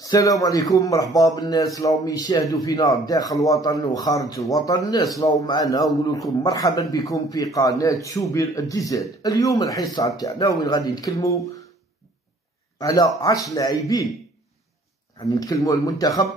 السلام عليكم مرحبا بالناس راهم يشاهدوا فينا داخل الوطن وخارج الوطن الناس راهم معنا ونقول لكم مرحبا بكم في قناة شوبير الديزاد اليوم الحصة تاعنا وين غادي نتكلموا على عشر لاعبين. يعني نتكلموا على المنتخب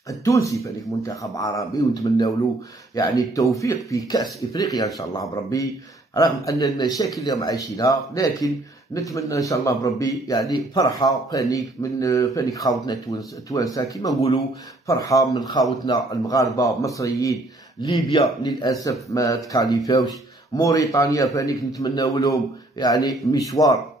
التونسي فريق منتخب عربي ونتمنوا له يعني التوفيق في كأس إفريقيا إن شاء الله بربي رغم أن المشاكل اللي عايشينها لكن نتمنى إن شاء الله بربي يعني فرحة فانيك من فانيك خاوتنا التوانسه كما نقولوا فرحة من خاوتنا المغاربة مصريين ليبيا للأسف ما تكاليفاوش موريتانيا فانيك نتمنى لهم يعني مشوار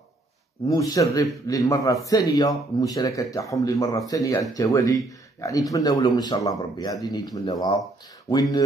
مشرف للمرة الثانية المشاركة تاعهم للمرة الثانية على التوالي. يعني نتمنى لهم إن شاء الله بربي هذه نتمناوها. وين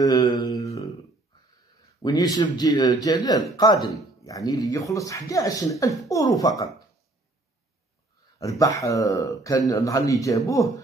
وين يشرف جلال قادري. يعني اللي يخلص 11000 أورو فقط. ربح كان نهار اللي جابوه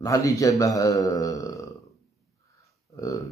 نهار اللي جابه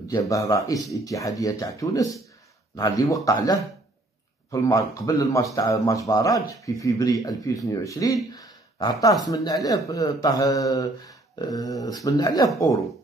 جابه رئيس الاتحادية تاع تونس نهار اللي وقع له في المار قبل الماتش تاع match barrage في فيفري 2022 عطاه 8000 عطاه 8000 أورو.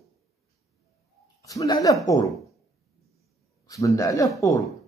8000 أورو. 8000 أورو.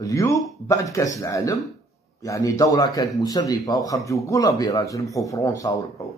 اليوم بعد كأس العالم يعني دورة كانت مشرفة وخرجوا goal average ربحوا فرنسا وربحوا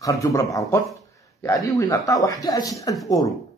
خرجوا بربع نقط يعني وين عطاو 11000 أورو.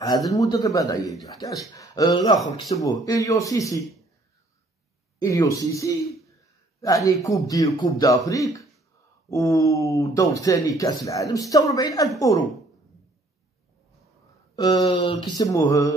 هذا المدرب هذا يجي 11 الآخر كسبوه أليو سيسي. أليو سيسي يعني coupe de coupe d'Afrique ودور ثاني كأس العالم 46000 أورو. أه كيسموه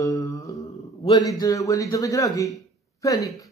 وليد وليد الركراكي فانيك.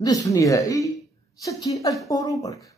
نصف نهائي ستين ألف أورو برك.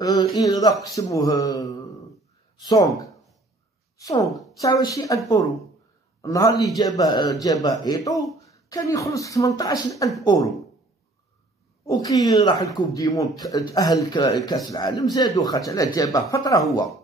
العراق أه سموه سونغ. سونغ تسعة وعشرين ألف أورو. النهار اللي جابه جابه إيطو كان يخلص ثمنطاش ألف أورو. وكي راح ال coupe du monde تأهل كأس العالم زادو خاطر علاه جابه فترة هو.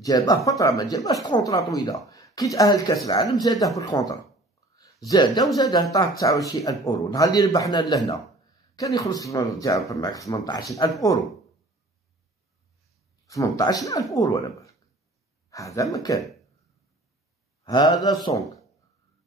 جابه فترة ما جابهش contrat طويلة. كي تأهل كأس العالم زاده في ال contrat زاد وزاد عطاه 29000 أورو. نهار اللي ربحنا لهنا. كان يخلص جاب معك 18000 أورو. 18000 أورو على بالك. هذا ما كان هذا سونغ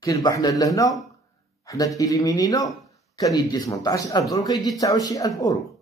كي ربحنا لهنا حنا تإليمينينا كان يدي 18000 دروك يدي 29000 أورو.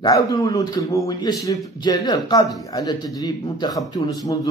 نعاودو نولو نتكلمو وين يشرف جلال قادري على تدريب منتخب تونس منذ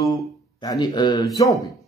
يعني جانفي.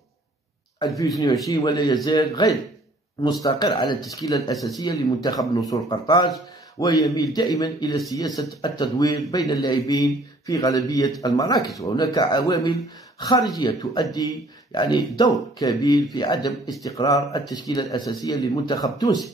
2022 ولا يزال غير مستقر على التشكيلة الأساسية لمنتخب نصور قرطاج ويميل دائما إلى سياسة التدوير بين اللاعبين في غالبية المراكز. وهناك عوامل خارجية تؤدي يعني دور كبير في عدم استقرار التشكيلة الأساسية للمنتخب التونسي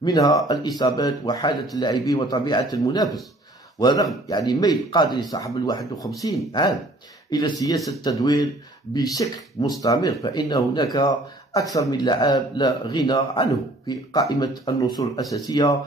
منها الإصابات وحالة اللاعبين وطبيعة المنافس. ورغم يعني ميل قادر صاحب الواحد وخمسين عام إلى سياسة التدوير بشكل مستمر فإن هناك أكثر من لاعب لا غنى عنه في قائمة النصور الأساسية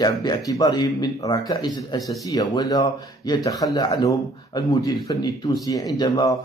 باعتبارهم من ركائز الأساسية ولا يتخلى عنهم المدير الفني التونسي عندما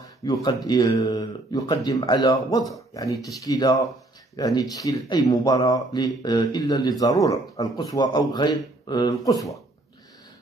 يقدم على وضع يعني تشكيلة يعني تشكيل أي مباراة إلا للضرورة القصوى أو غير القصوى.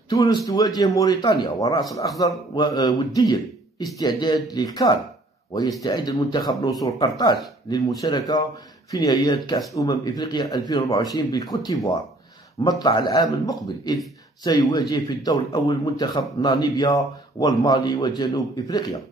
تونس تواجه موريتانيا والرأس الأخضر وديا استعداد للكان. ويستعد المنتخب نصور قرطاج للمشاركة في نهائيات كأس أمم إفريقيا 2024 بالكوت ديفوار. مطلع العام المقبل إذ سيواجه في الدور الأول منتخب ناميبيا والمالي وجنوب إفريقيا.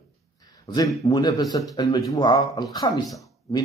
ضمن منافسة المجموعة الخامسة من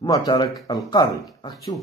معترك القاري. راك تشوف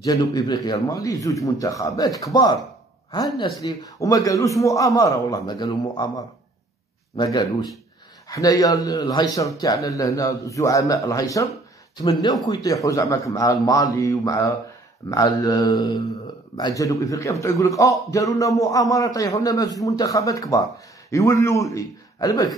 جنوب إفريقيا المالي زوج منتخبات كبار. ها الناس اللي وما قالوش مؤامرة والله ما قالوا مؤامرة. ما قالوش. حنايا الهيشر تاعنا لهنا زعماء الهيشر تمناو يطيحوا زعما مع المالي ومع مع مع جنوب إفريقيا يقول لك آه داروا لنا مؤامرة طيحوا لنا منتخبات كبار. يولوا على بالك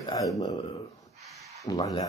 والله لا.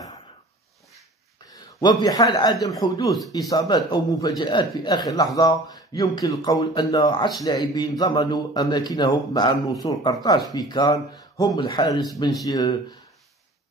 وفي حال عدم حدوث إصابات أو مفاجآت في آخر لحظة يمكن القول أن عشر لاعبين ضمنوا أماكنهم مع النصور قرطاج في كان هم الحارس بن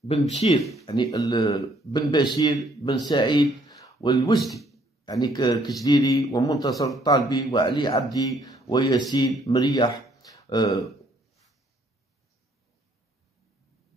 بن بشير يعني بن بشير بن سعيد والوجدي يعني كجديري ومنتصر طالبي وعلي عبدي وياسين مريح آه،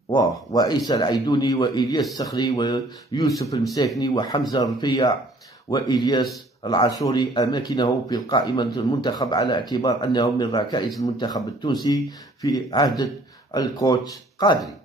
واه وعيسى العيدوني وإلياس السخري ويوسف المساكني وحمزة الرفيع وإلياس العاشوري أماكنهم في القائمة المنتخب على اعتبار أنهم من ركائز المنتخب التونسي في عهد الكوتش قادري.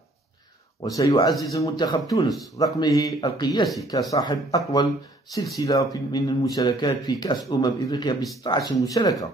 وسيعزز المنتخب تونس رقمه القياسي كصاحب أطول سلسلة من المشاركات في كأس أمم إفريقيا ب 16 مشاركة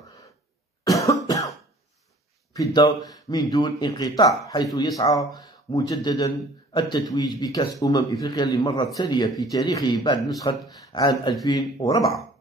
في الدور من دون انقطاع حيث يسعى مجددا التتويج بكأس أمم إفريقيا للمرة الثانية في تاريخه بعد نسخة عام 2004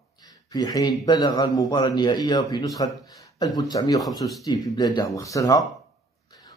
في حين بلغ المباراة النهائية في نسخة 1965 في بلاده وخسرها.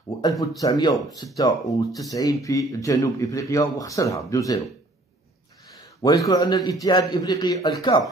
و 1996 في جنوب إفريقيا وخسرها 2-0 ويذكر أن الاتحاد الإفريقي الكاب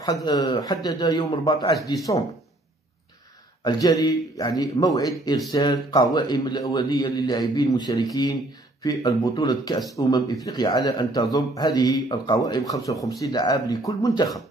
حدد يوم 14 ديسمبر. الجاري يعني موعد إرسال قوائم الأولية للاعبين المشاركين في البطولة كأس أمم إفريقيا على أن تضم هذه القوائم 55 لاعب لكل منتخب.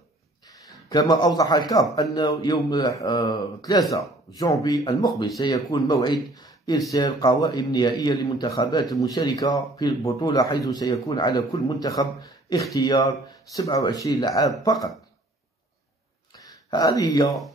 كما أوضح الكاف أن يوم 3 آه، جانفي المقبل سيكون موعد إرسال قوائم نهائية للمنتخبات المشاركة في البطولة حيث سيكون على كل منتخب اختيار 27 لاعب فقط. هذه هي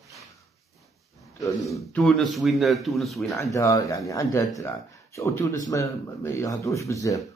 تونس وين تونس وين عندها يعني عندها شو تونس ما, ما يهضروش بزاف.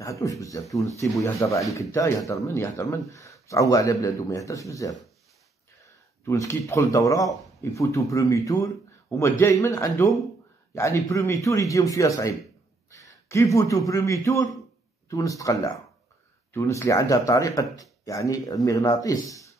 يهضروش بزاف. تونس تيبو يهضر عليك انت يهضر من يهضر من. هو على بلادو ما يهضرش بزاف. تونس كي تدخل دورة يفوتو premier tour هما دايما عندهم يعني premier tour يجيهم شوية صعيب. كي يفوتو premier tour تونس تقلع. تونس اللي عندها طريقة يعني المغناطيس.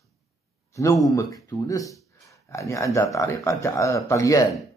تنومك تونس. يعني عندها طريقة تاع طليان.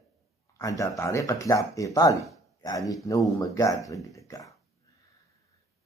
عندها طريقة لعب إيطالي. يعني تنومك قاعد ترقدك كاع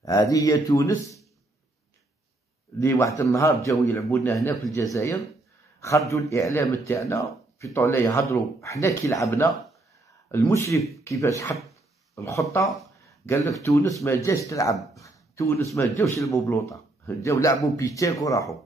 هذه هي تونس. اللي واحد النهار جاو يلعبونا هنا في الجزائر. خرجوا الإعلام تاعنا. في طولة يهضروا. حنا كي لعبنا. المشرف كيفاش حط الخطة؟ قال لك تونس ما جاش تلعب. تونس ما جاوش يلعبوا بلوطة جاو لعبوا بيتشاك وراحوا.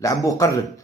لعبوا قرد.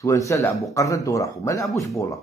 توانسة لعبوا قرد وراحوا. ما لعبوش بولا.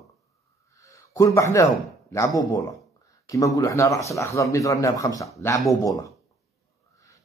كل ربحناهم لعبوا بولا. كيما نقولوا حنا راس الأخضر مي ضربناه بخمسة. لعبوا بولا.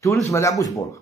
تونس ما لعبوش بولا.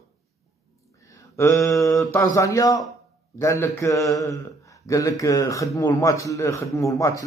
أه طنزانيا قال لك أه قال لك خدموا الماتش خدموا الماتش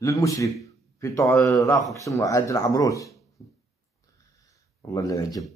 للمشرف في طوع راخو اسمه عادل عمروس. والله العجب.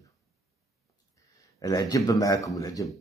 العجب معاكم العجب.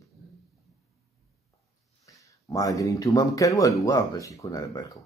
ما أدري نتوما مكان والو واه باش يكون على بالكم.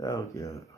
يا شو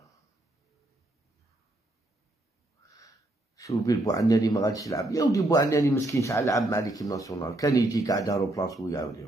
بدر بوعناني ما غاديش يلعب. يا ودي بوعناني مسكين شحال لعب مع l'équipe nationale؟ كان يجي قاعد دارو بلاصو يا ودي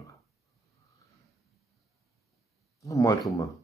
مالكم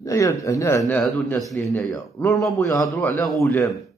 هنايا هنا هنا هادو الناس اللي هنايا. normalement يهضروا على غلام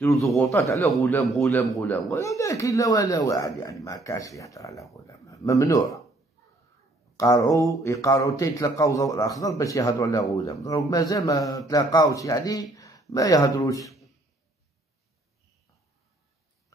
يديروا ضغوطات على غلام غلام غلام ولكن لا ولا واحد يعني ما كاش يهضر على غلام ممنوع. قارعوا يقارعوا تيتلقاو ضوء الأخضر باش يهضروا على غلام دروك مازال ما تلاقاوش يعني ما يهضروش.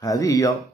هذه هي.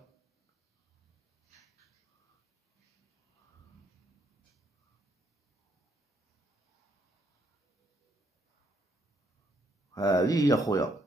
هذه هي خويا.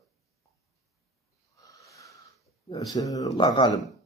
الله غالب.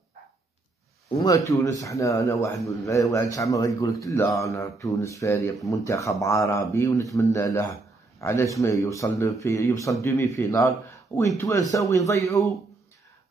وما تونس حنا أنا واحد واحد شعب غادي يقول لك لا أنا تونس فريق منتخب عربي ونتمنى له علاش ما يوصل في يوصل demi-finale وين توانسة؟ وين ضيعوا؟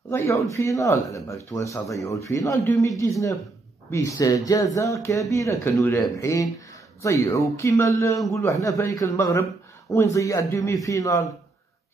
ضيعوا ال finale. على بالك توانسة ضيعوا ال finale 2019 بسذاجة كبيرة كانوا رابحين. ضيعوا كيما نقولوا حنا فريق المغرب. وين ضيع demi-finale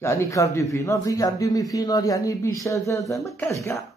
يعني quart de finale ضيع demi-finale يعني بسذاجة ما كاش كاع.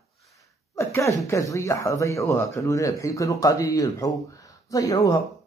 ما كاش كاش ضيعها ضيعوها. كانوا رابحين كانوا قادرين يربحوا. ضيعوها.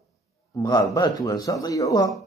مغاربة توانسة ضيعوها.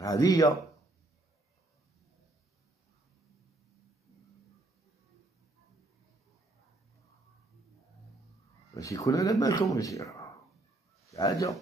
هذه. باش يكون على بالكم ماشي حاجة.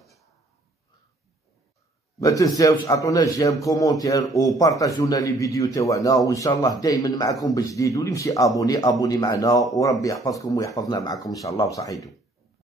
ما تنساوش عطونا j'aime commentaire وبارطاجونا les vidéos تاعنا وان شاء الله دائما معكم بجديد واللي ماشي abonné abonné معنا وربي يحفظكم ويحفظنا معكم ان شاء الله وصحيتو